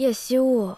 叶希雾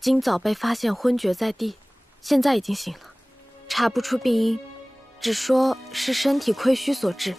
今早被发现昏厥在地，现在已经醒了，查不出病因，只说是身体亏虚所致。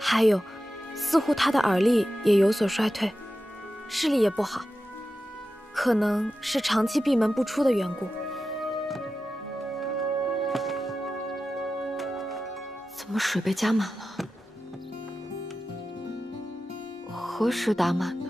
还有，似乎他的耳力也有所衰退，视力也不好，可能是长期闭门不出的缘故。怎么水被加满了？何时打满的？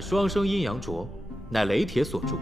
双生阴阳镯，乃雷铁所铸，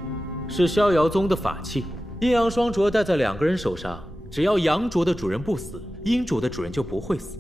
是逍遥宗的法器。阴阳双镯戴在两个人手上，只要阳镯的主人不死，阴镯的主人就不会死。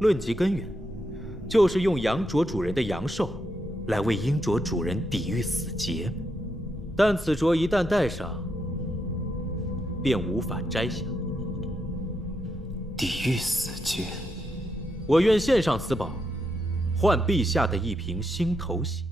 论及根源，就是用阳镯主人的阳寿，来为阴镯主人抵御死劫。但此镯一旦戴上，便无法摘下。抵御死劫，我愿献上此宝，换陛下的一瓶心头血。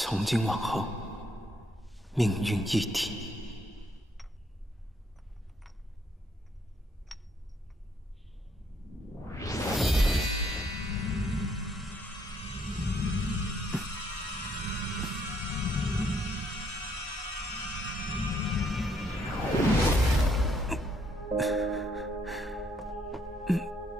从今往后，命运一体。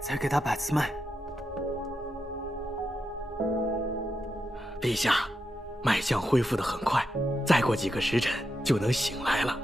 再给他把次脉。下，脉象恢复的很快，再过几个时辰就能醒来了。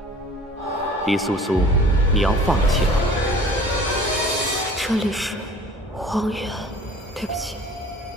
李苏苏，你要放弃了？这里是荒原，对不起。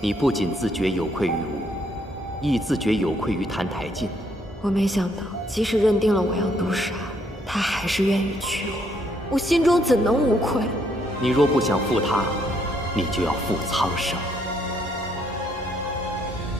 你不仅自觉有愧于我，亦自觉有愧于澹台烬。我没想到，即使认定了我要毒杀，他还是愿意娶我。我心中怎能无愧？你若不想负他，你就要负苍生。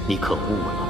你可悟了？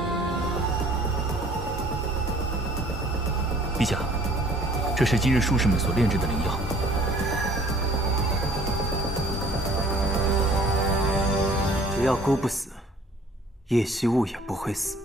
陛下，这是今日术士们所炼制的灵药。只要姑不死，叶希雾也不会死。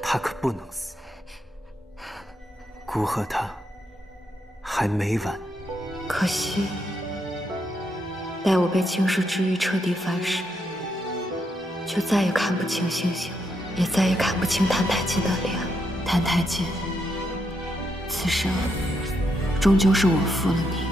他可不能死。姑和他还没完。可惜，待我被青石之玉彻底反噬。就再也看不清星星，也再也看不清谭太烬的脸。谭太烬，此生终究是我负了你。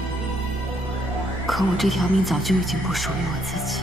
可我这条命早就已经不属于我自己，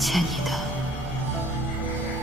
欠你的，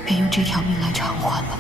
便用这条命来偿还吧。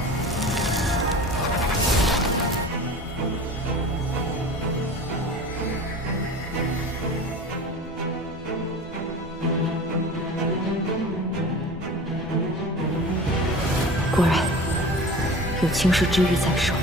青石之玉在手，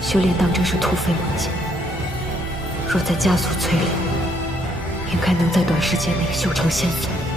修炼当真是突飞猛进。若再加速淬炼，应该能在短时间内修成仙尊。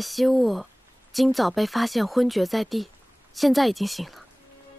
叶希雾今早被发现昏厥在地，现在已经醒了，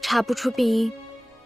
查不出病因，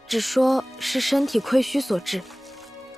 只说是身体亏虚所致。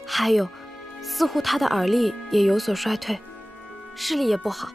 还有，似乎他的耳力也有所衰退，视力也不好，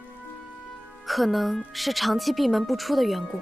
可能是长期闭门不出的缘故。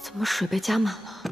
怎么水被加满了？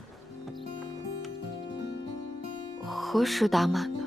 何时打满的？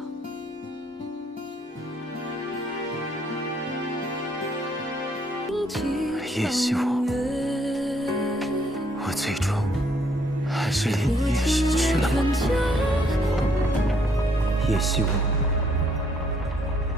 叶希雾，我最终还是连你也失去了吗？叶希雾，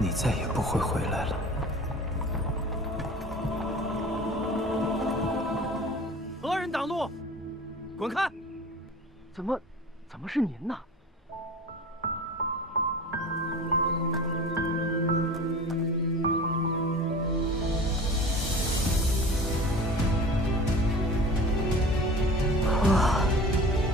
你再也不会回来了。何人挡路？滚开！怎么，怎么是您呢？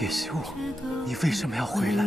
叶希雾，你为什么要回来？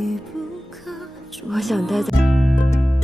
我想待在。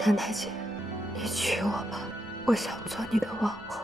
谭太姐，你娶我吧，我想做你的王后。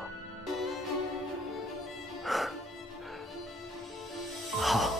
好。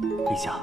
陛下，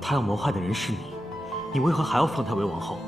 他要谋害的人是你，你为何还要封他为王后？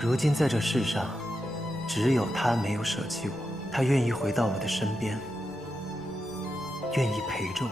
如今在这世上，只有他没有舍弃我，他愿意回到我的身边。愿意陪着我，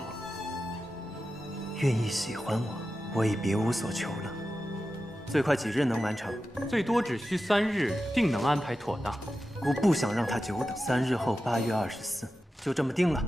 愿意喜欢我，我已别无所求了。最快几日能完成？最多只需三日，定能安排妥当。孤不想让他久等，三日后八月二十四，就这么定了。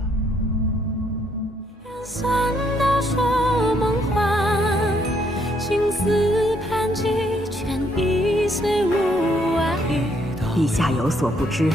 陛下有所不知，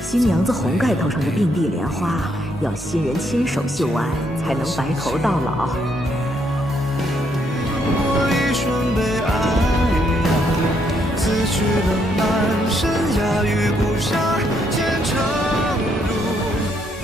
新娘子红盖头上的并蒂莲花。要新人亲手绣完，才能白头到老。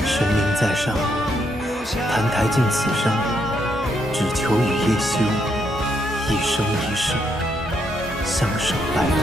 神明在上，澹台烬此生只求与叶修一生一世相守白头。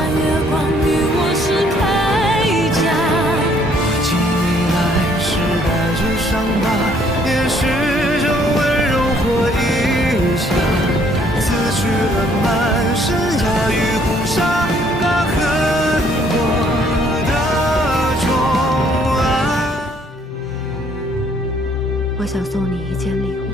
我想送你一件礼物。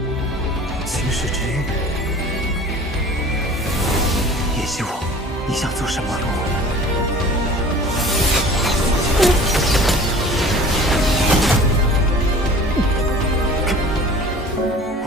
青石之玉。叶希我，你想做什么？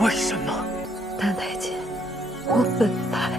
为什么，丹太监？我本来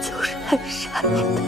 就是来杀你的。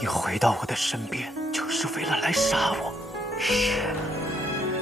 你回到我的身边，就是为了来杀我？是。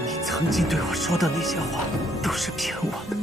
你曾经对我说的那些话，都是骗我的。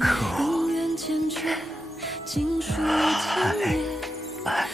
可恶！爱，爱。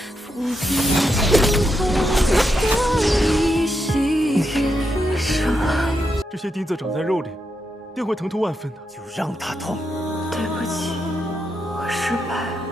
这些钉子长在肉里，定会疼痛万分的。就让它痛。对不起，我失败了。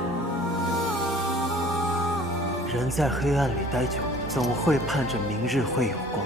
人在黑暗里待久了，总会盼着明日会有光。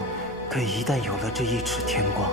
可一旦有了这一尺天光，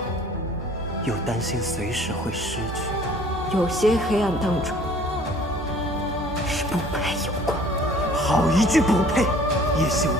又担心随时会失去。有些黑暗当中，是不配有光。好一句不配！叶修，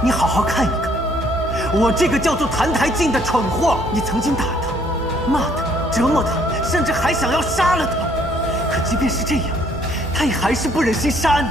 你好好看一看，我这个叫做澹台烬的蠢货，你曾经打他、骂他、折磨他，甚至还想要杀了他。可即便是这样，他也还是不忍心杀你。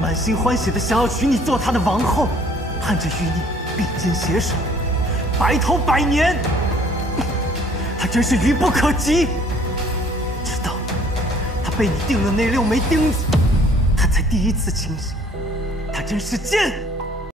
满心欢喜的想要娶你做他的王后，盼着与你并肩携手，白头百年。他真是愚不可及。直到他被你钉了那六枚钉子。他才第一次清醒，他真是贱。